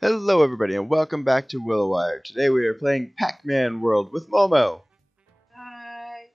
Hello everybody and welcome back to Willowier. Today we are playing Pac-Man World with Momo. Hi.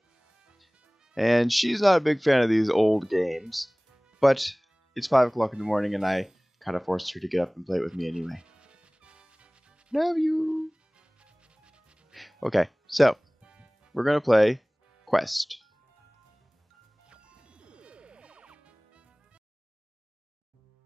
And she's not a big fan of these old games, but it's 5 o'clock in the morning and I kind of forced her to get up and play it with me anyway. Love you! Okay, so we're going to play Quest.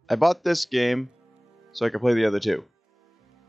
I bought this game so I could play the other two.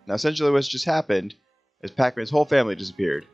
Now, essentially, what's just happened is Pac-Man's whole family disappeared.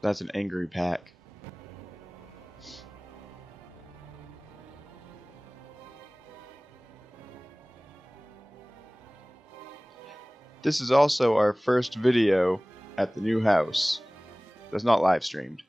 That's an angry Pac. This is also our first video at the new house. That's not live streamed.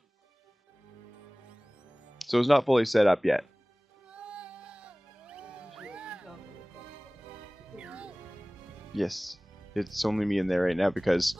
So it's not fully set up yet. Yes, it's only me in there right now because,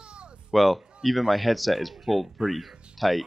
well, even my headset is pulled pretty tight.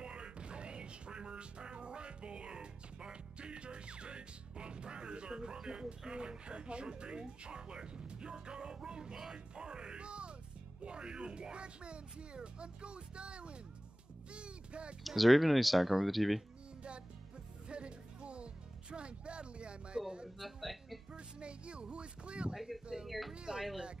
Is there even any sound coming from the TV? mean that pathetic fool trying badly, I might Cool, oh, nothing. Impersonate you, who is clearly I can sit here in real silence.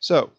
So,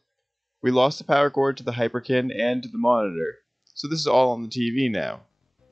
we lost the power cord to the Hyperkin and to the monitor. So this is all on the TV now.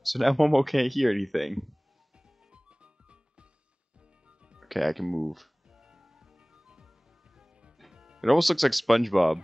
So now Momo can't hear anything. Okay, I can move. It almost looks like SpongeBob.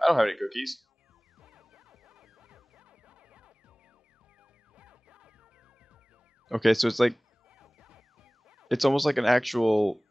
I don't have any cookies. Okay, so it's like it's almost like an actual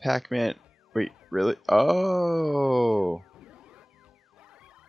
Pac-Man. Wait, really? Oh,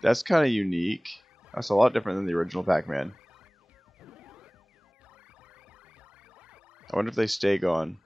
that's kind of unique. That's a lot different than the original Pac-Man. I wonder if they stay gone.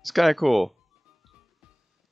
It's kind of cool.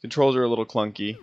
Controls are a little clunky.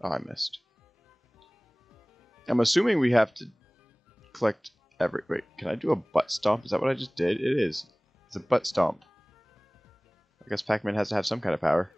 Oh, I missed. I'm assuming we have to collect every. Wait, can I do a butt stomp? Is that what I just did? It is. It's a butt stomp. I guess Pac-Man has to have some kind of power.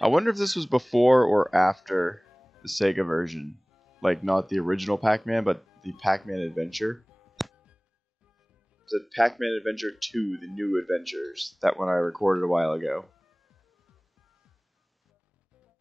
I wonder if this was before or after the Sega version. Like, not the original Pac-Man, but the Pac-Man Adventure. The Pac-Man Adventure 2, The New Adventures. That one I recorded a while ago.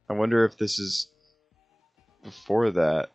I wonder if this is before that.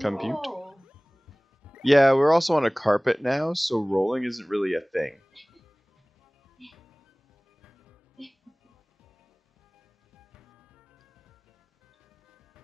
Compute? roll. Yeah, we're also on a carpet now, so rolling isn't really a thing.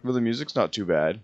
Well, the music's not too bad.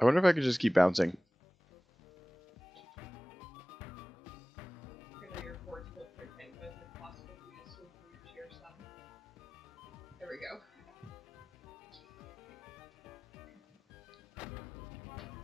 I wonder if I could just keep bouncing. I know your board's built for thing, but is it possible for you to swing through your chair some? There we go.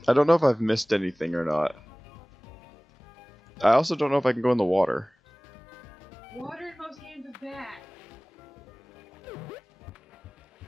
I don't know if I've missed anything or not. I also don't know if I can go in the water. Water in most games is bad.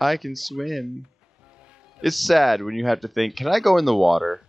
I can swim. It's sad when you have to think, can I go in the water?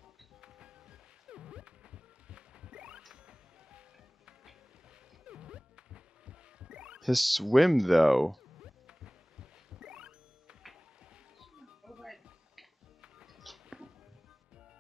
To swim, though.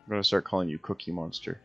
I'm gonna start calling you Cookie Monster.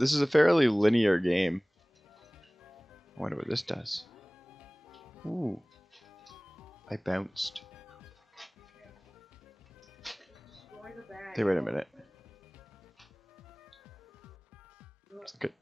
This is a fairly linear game. I wonder what this does. Ooh. I bounced. Hey, wait a minute. Good.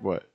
What?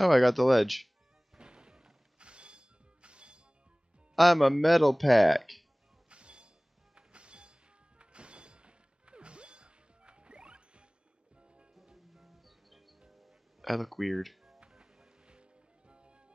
Oh, I got the ledge. I'm a metal Pac. I look weird.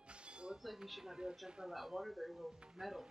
It looks like you should not be able to jump out that water. There will metal.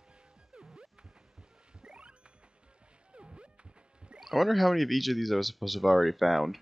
I wonder how many of each of these I was supposed to have already found.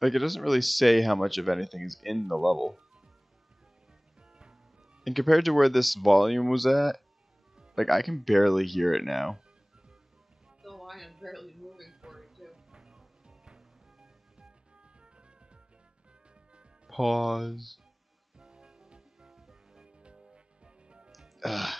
Like, it doesn't really say how much of anything is in the level. And compared to where this volume was at, like, I can barely hear it now. The lion barely moving for it too. Pause. Ugh.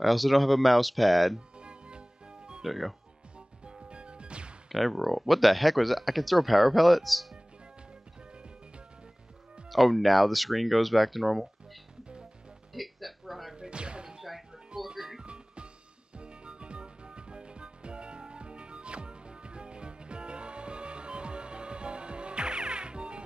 I also don't have a mouse pad. There you go. Can I roll? What the heck was that? I can throw power pellets? Oh, now the screen goes back to normal? Except for on our picture has a giant recorder.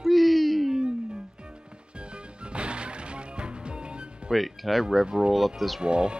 Whee! Wait, can I rev roll up this wall?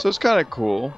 So it's kind of cool.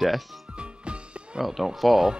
Death. Well, don't fall.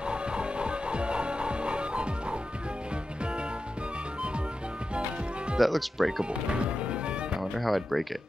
That looks breakable. I wonder how I'd break it.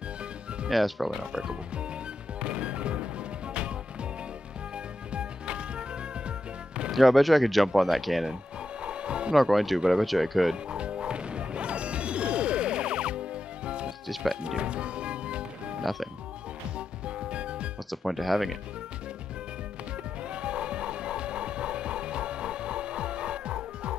Yeah, it's probably not breakable. Yeah, I bet you I could jump on that cannon. I'm not going to, but I bet you I could. This button do? Nothing. What's the point of having it?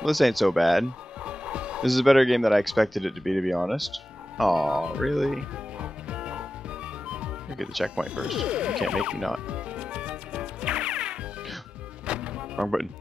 Well, this ain't so bad. This is a better game than I expected it to be, to be honest. Aw, really? Get the checkpoint first. You can't make me not. Wrong button.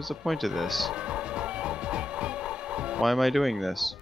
Was the point of this? Why am I doing this?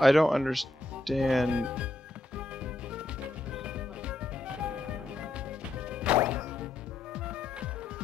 I don't understand.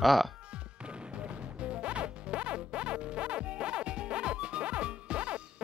Ah.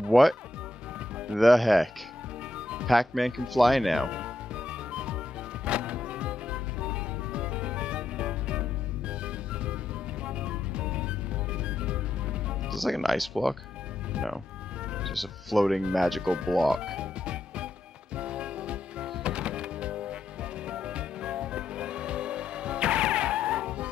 What the heck? Pac-Man can fly now. This like an ice block? No. It's just a floating magical block.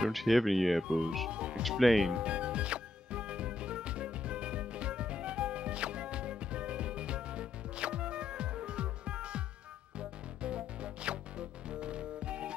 Don't have any uh, apples. Explain.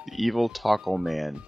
The evil Taco Man.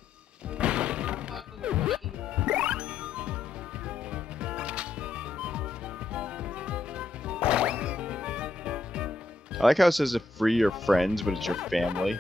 I like how it says to free your friends, but it's your family.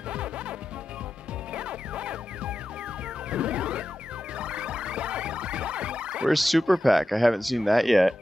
Where's Super Pack? I haven't seen that yet.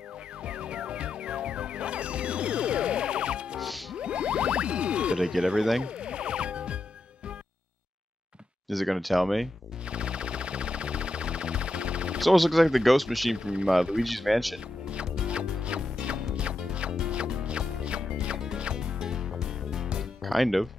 Did I get everything? Is it to tell me? This almost looks like the ghost machine from uh, Luigi's Mansion. Kind of.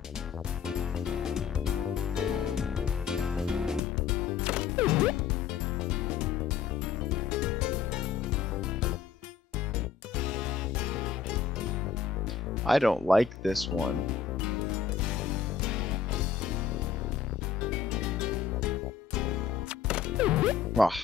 I don't like this one. Ah.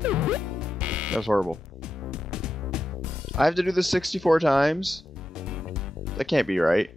That was horrible. I have to do this 64 times? That can't be right.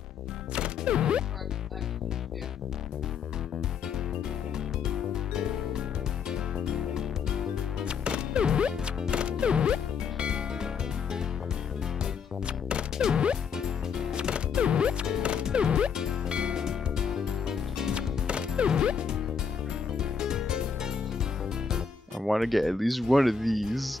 I want to get at least one of these.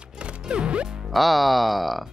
Ah!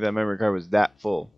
Think that memory card was that full.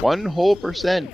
One whole percent.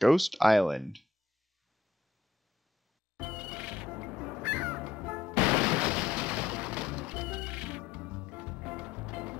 Ghost Island.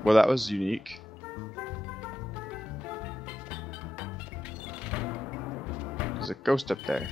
Well, that was unique. There's a ghost up there.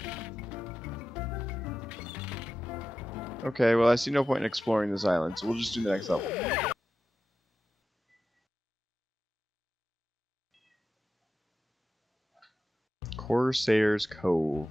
Okay, well, I see no point in exploring this island, so we'll just do the next level. Corsair's Cove.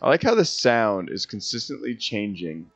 I like how the sound is consistently changing.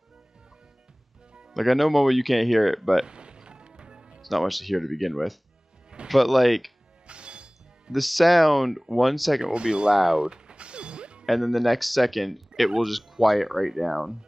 Like, I know, Momo, you can't hear it, but it's not much to hear to begin with. But, like, the sound, one second will be loud, and then the next second, it will just quiet right down.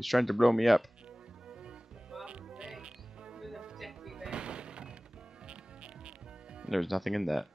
He's trying to blow me up. There's nothing in that.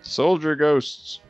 Soldier ghosts.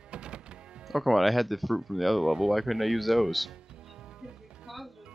Oh come on! I had the fruit from the other level. Why couldn't I use those? Because we caused with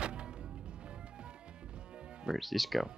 them. Where does this go?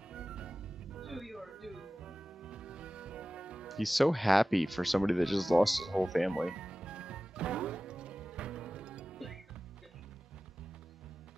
He's so happy for somebody that just lost his whole family.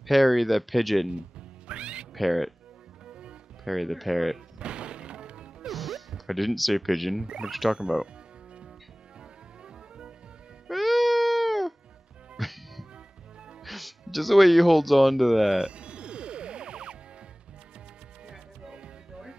Perry the pigeon parrot. Perry the parrot. I didn't say pigeon. What are you talking about? Just the way he holds on to that.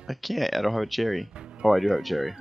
I can't. I don't have a cherry. Oh, I do have a cherry.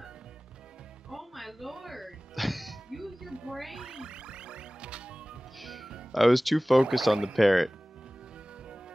Lord! Use your brain! I was too focused on the parrot.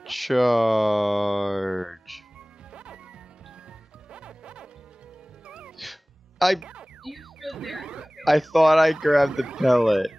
Charge. I You stood there. and took it. I thought I grabbed the pellet.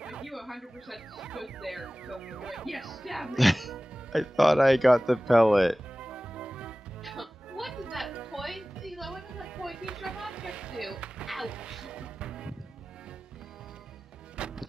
Like you 100% stood there. So you went, yes, stab me! I thought I got the pellet.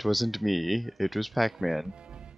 Wasn't me. It was Pac-Man.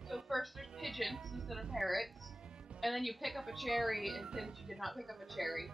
So first there's pigeons instead of parrots. And then you pick up a cherry, and since you did not pick up a cherry,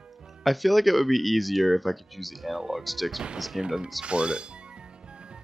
I feel like it would be easier if I could use the analog sticks, but this game doesn't support it.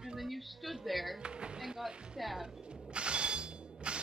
and then you stood there and got stabbed.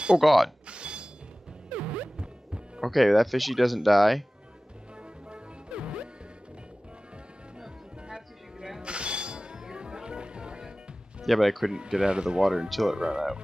Oh god. Okay, that fishy doesn't die. No, Yeah, but I couldn't get out of the water until it ran out.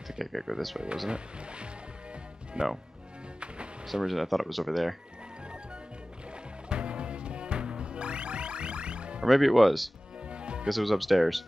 I think I gotta go this way, wasn't it? No. For some reason I thought it was over there. Or maybe it was. Guess it was upstairs.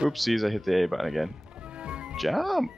Oopsies, I hit the A button again. Jump!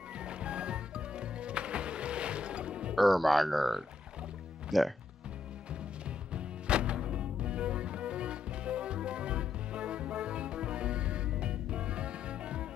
Oh my god. There.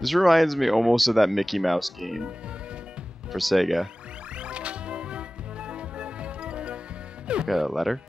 This reminds me almost of that Mickey Mouse game for Sega. Got a letter?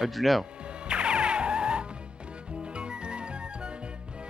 How'd you know?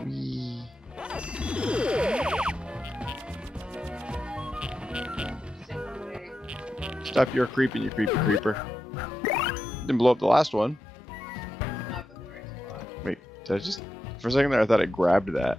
Wee. Stop your creeping, you creepy creeper. Didn't blow up the last one. Wait, did I just... For a second there, I thought I grabbed that.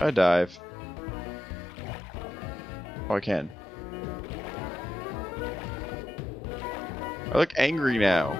I dive. Oh, I can. I look angry now.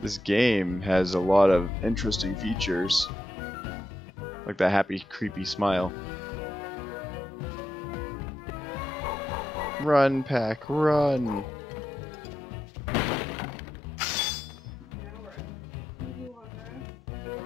This game has a lot of interesting features. Like that happy, creepy smile. Run, Pac, run!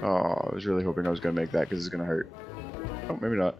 Oh, I was really hoping I was gonna make that because it's gonna hurt. Oh, maybe not.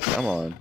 Come on.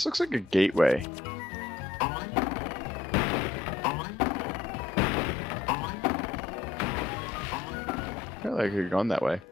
This looks like a gateway. I feel like have gone that way.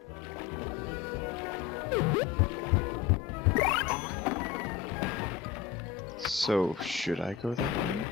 So, should I go that way?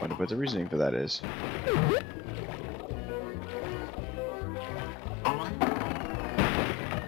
Wonder what the reasoning for that is.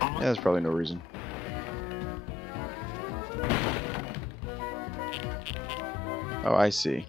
Yeah, there's probably no reason. Oh, I see.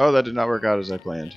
Oh, that did not work out as I planned.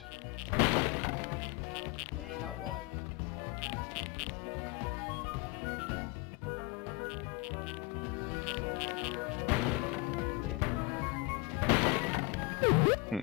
Hmm.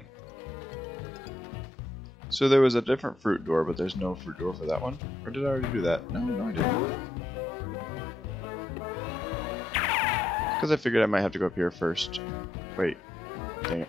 So there was a different fruit door, but there's no fruit door for that one? Or did I already do that? No, no I didn't. Because I figured I might have to go up here first. Wait. Dang it.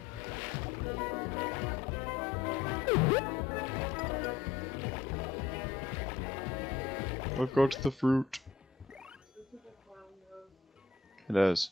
I've got the fruit. It does.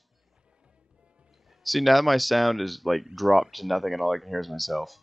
See, now my sound is like dropped to nothing and all I can hear is myself.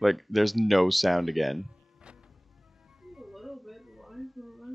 Like, there's no sound again. A little bit. Why? Why?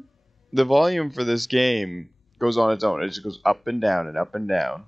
The volume for this game goes on its own. It just goes up and down and up and down.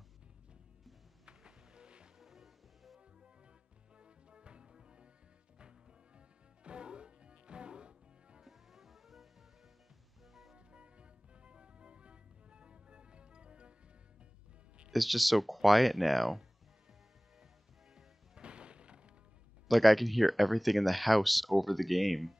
It's just so quiet now. Like I can hear everything in the house over the game.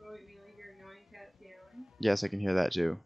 Oh, you mean like your annoying cat? Yes, I can hear that too.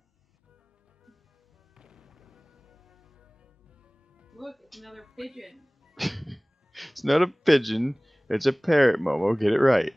Look, it's another pigeon. It's not a pigeon, it's a parrot, Momo. Get it right.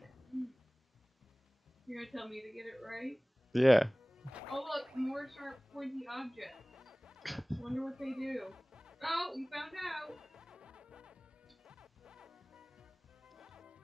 You're gonna tell me to get it right? Yeah. Oh look, more sharp, pointy objects. Wonder what they do. Oh, you found out.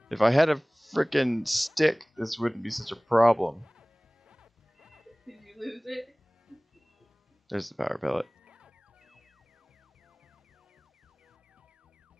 If I had a frickin' stick, this wouldn't be such a problem. Did you lose it? There's the power pellet.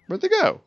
Where'd they go?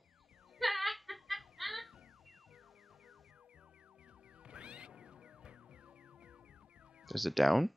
There's a down?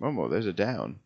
Momo, there's a down.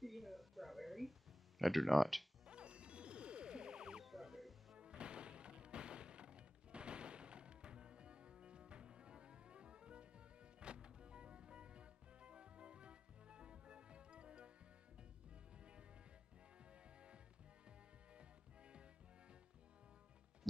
Do you have a strawberry? I do not.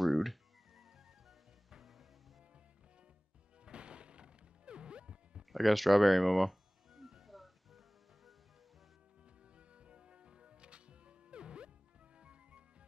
Rude. I got a strawberry, Momo.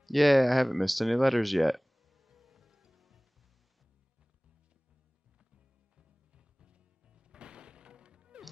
Yeah, I haven't missed any letters yet.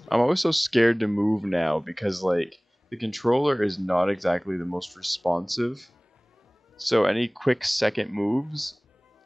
I'm always so scared to move now because like the controller is not exactly the most responsive. So any quick second moves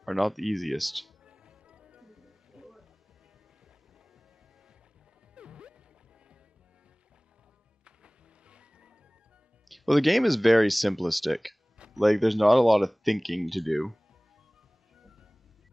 are not the easiest. Well, the game is very simplistic. Like, there's not a lot of thinking to do.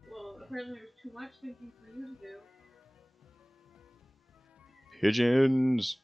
Well, apparently there's too much thinking for you to do. Pigeons.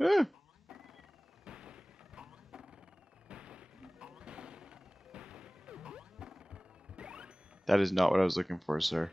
Eh. That is not what I was looking for, sir.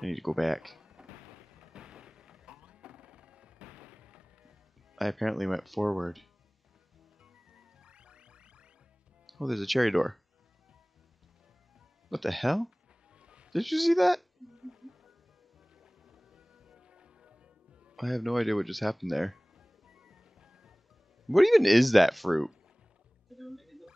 I need to go back. I apparently went forward. Oh, there's a cherry door. What the hell? Did you see that? I have no idea what just happened there. What even is that fruit? I don't know.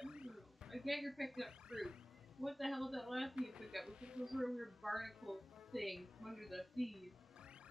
I don't know. I get you're picking up fruit. What the hell is that last thing you picked up? It was sort of weird barnacle thing under the seas.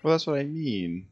Well, that's what I mean.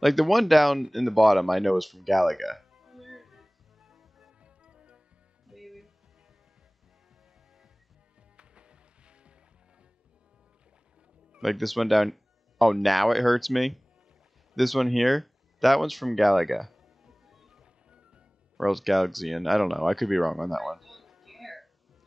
Like the one down in the bottom, I know is from Galaga. Oh, there it is. Maybe. Like this one down. Oh, now it hurts me. This one here, that one's from Galaga. Or else Galaxian. I don't know. I could be wrong on that one.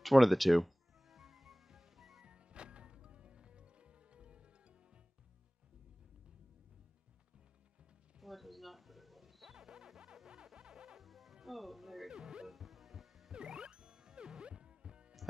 It's one of the two.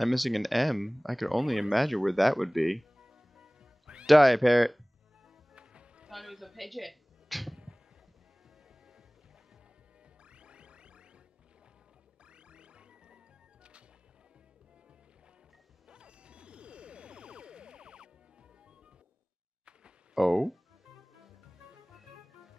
I'm missing an M. I could only imagine where that would be. Die, parrot. Thought it was a pigeon. Oh.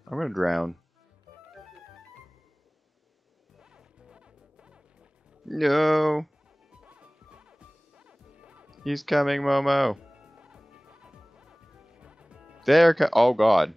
I'm gonna drown. No. He's coming, Momo. There. Co- oh God.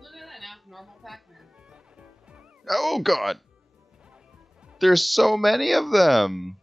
Look at that now, normal Pac-Man. Oh God. There's so many of them.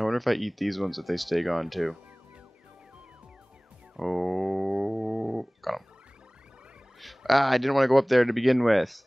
I wonder if I eat these ones if they stay gone too. Oh, got him. Ah, I didn't want to go up there to begin with.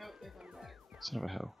Nope, they come back. Son of a hoe.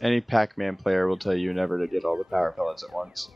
Any Pac-Man player will tell you never to get all the power pellets at once.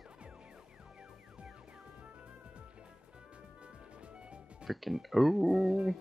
Freaking oh.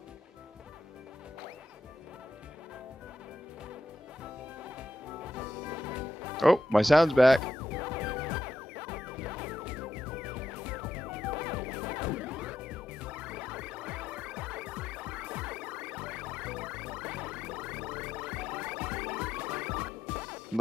Oh, my sound's back.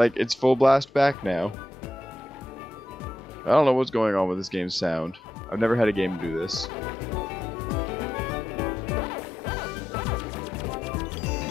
Like, it's full blast back now. I don't know what's going on with this game's sound. I've never had a game do this.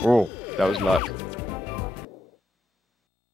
Oh, that was luck.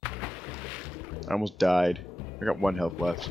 I almost died. I got one health left.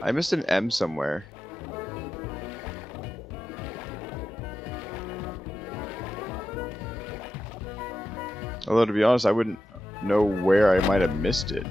I missed an M somewhere. Although, to be honest, I wouldn't know where I might have missed it.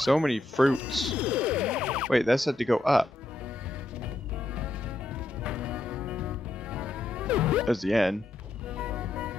So many fruits. Wait, that said to go up. That's the end.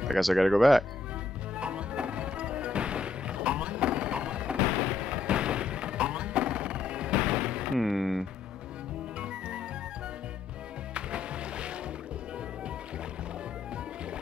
I guess I gotta go back. Hmm.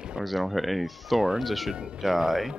As long as I don't hit any thorns, I shouldn't die.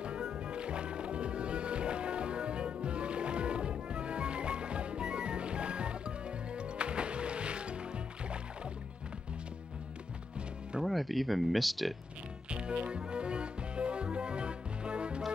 Have even missed it?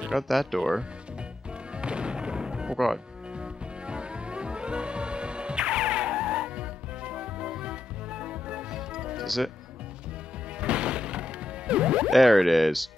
Got that door. Oh god. Is it? There it is.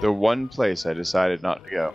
The one place I decided not to go.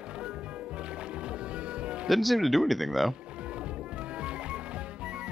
Didn't seem to do anything though.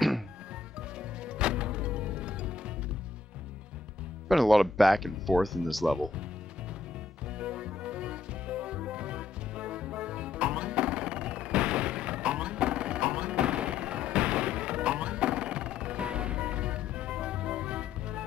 Been a lot of back and forth in this level.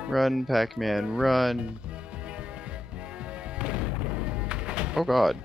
Run, Pac-Man, run. Oh god.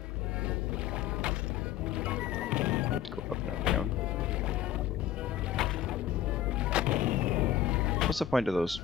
What's the point of those?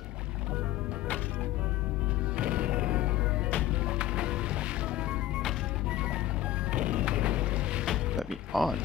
Let me on.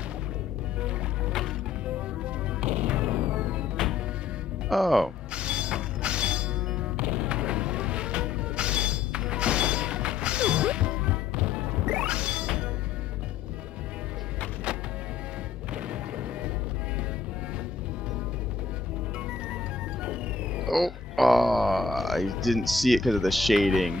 Oh, ah, I didn't see it because of the shading.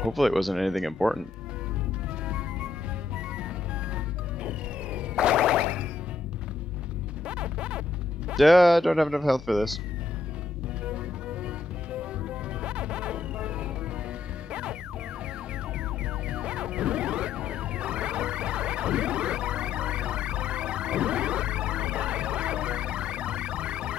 Hopefully it wasn't anything important. Yeah, I don't have enough health for this.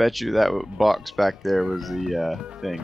Bet you that box back there was the uh, thing.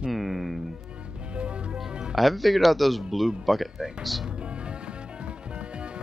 Hmm. I haven't figured out those blue bucket things.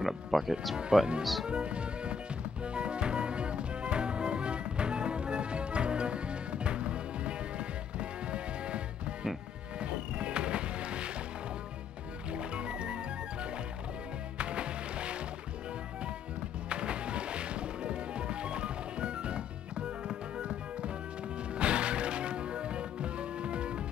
Not buckets, buttons.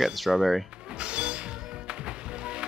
I got the strawberry.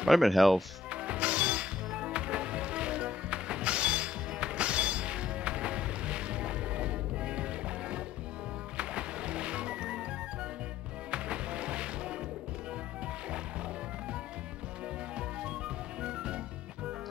Might have been health.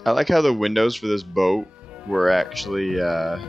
I like how the windows for this boat were actually uh,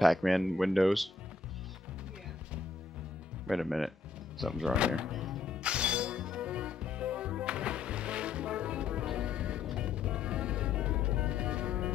Pac-Man windows. Wait a minute. Something's wrong here.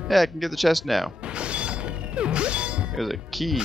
Yeah, I can get the chest now. There's a key.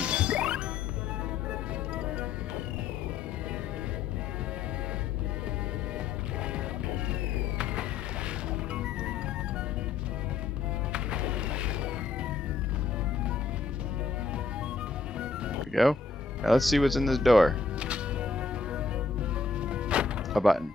There we go. Now let's see what's in this door. A button.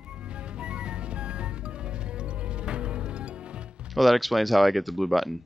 Well, that explains how I get the blue button.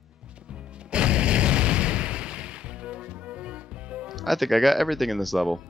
I think I got everything in this level.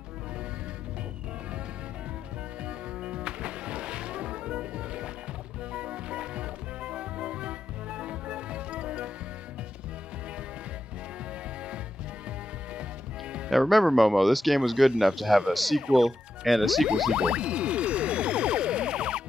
Now remember, Momo, this game was good enough to have a sequel and a sequel sequel.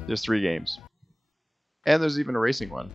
There's three games. And there's even a racing one.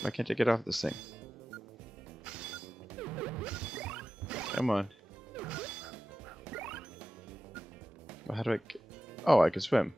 Why can't I get off this thing? Come on. How do I. Oh, I can swim.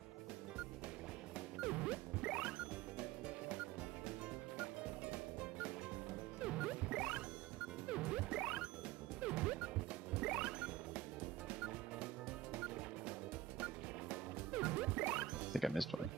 I think I missed one.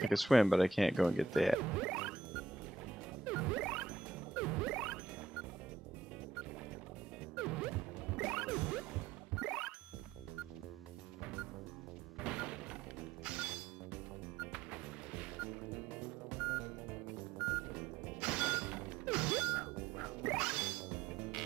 I can swim, but I can't go and get that.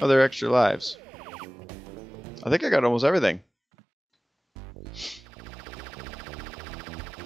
They're extra lives. I think I got almost everything.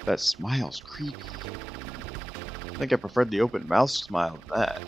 That smile's creepy. I think I preferred the open mouth smile than that.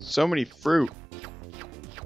So many fruit.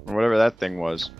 Or whatever that thing was.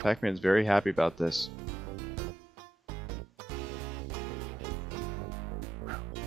Pac-Man's very happy about this.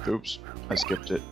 Oops, I skipped it.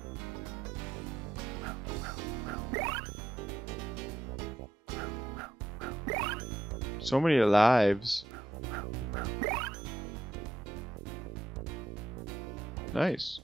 So many lives. Nice.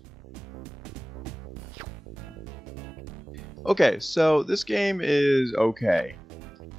Okay, so this game is okay.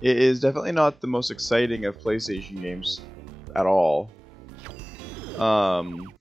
It is definitely not the most exciting of PlayStation games at all. Um,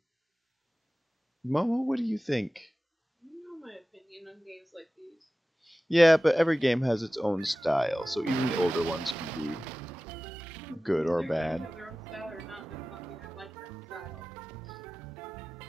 Momo, what do you think? You know my opinion on games like these. Yeah, but every game has its own style, so even the older ones can be good or bad.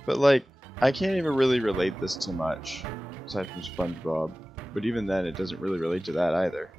But like, I can't even really relate this to much, aside from SpongeBob. But even then, it doesn't really relate to that either.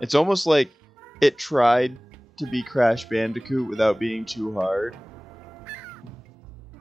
It's almost like it tried to be Crash Bandicoot without being too hard,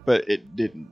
but it didn't.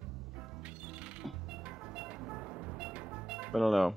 I don't know.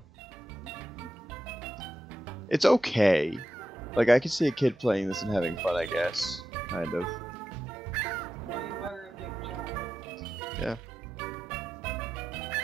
It's okay. Like I could see a kid playing this and having fun, I guess. Kind of. Child.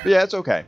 But yeah, it's okay.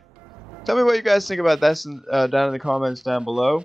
Tell me what you guys think about this in, uh, down in the comments down below.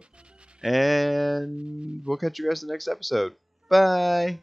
And we'll catch you guys in the next episode. Bye.